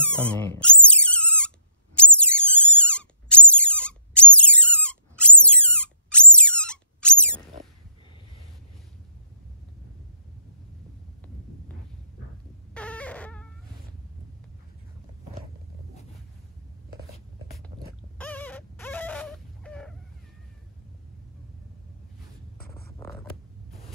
ったね。